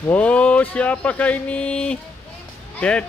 Wow, siapakah ini? Dad.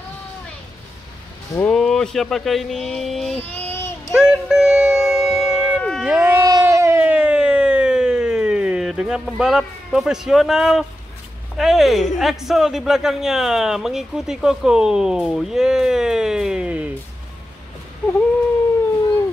Wow, siapakah ini? Tintin! Yeay! Dengan pembalap profesional. Hey, Axel di belakangnya mengikuti Koko. Yeay! Uhuh.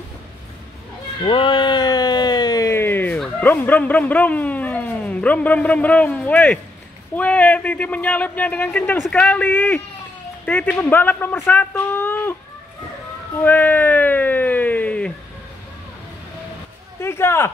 Woi. Brum brum brum brum. Brum brum brum brum. Woi. Weh, Titi menyalipnya dengan kencang sekali. Titi pembalap nomor satu. Weh. Tiga.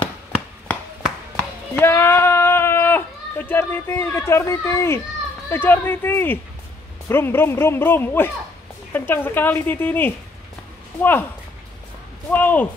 Ya. Kejar Titi, kejar Titi. Kejar Titi. Brum brum brum brum. Weh. Kencang sekali Titi ini. Wah. Wow.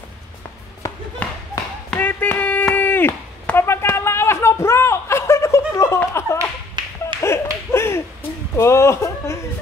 Titi.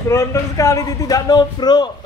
Beruntung sekali Titi tidak nobro.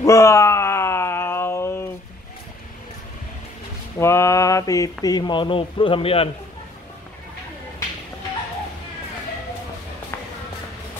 Wow. Wah, Titi mau nobro sampean.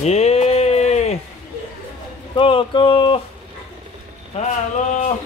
Yeay. Koko. Halo.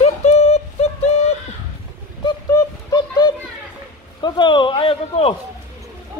Tutut, Koko, ayo Koko.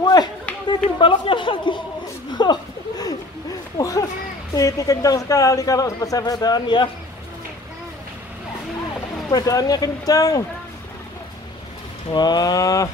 Weh, Titi balapnya lagi. Wah, Titi kencang sekali kalau sepedaan ya. Sepedaannya kencang. Wah.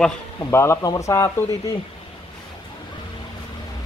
Wah, pembalap nomor satu Titi.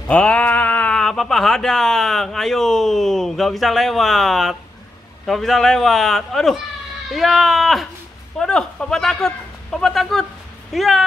Ah, Papa hadang. Ayo, nggak bisa lewat. Nggak bisa lewat. Aduh, iya. Waduh, Papa takut. Papa takut. Iya.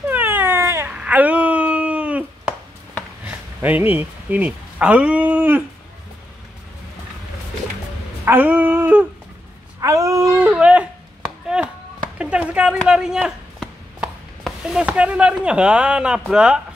Eh, Aduh. Nah ini, ini. Aduh. Aduh. Aduh, eh. Eh, kencang sekali larinya. Kencang sekali larinya. Ha, nabrak.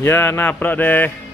Ya, nabrak deh.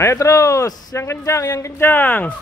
Ayo terus, yang kencang, yang kencang.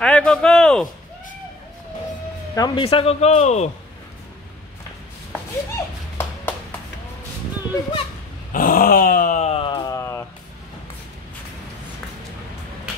Ayo Koko. Kamu bisa Koko. Ah.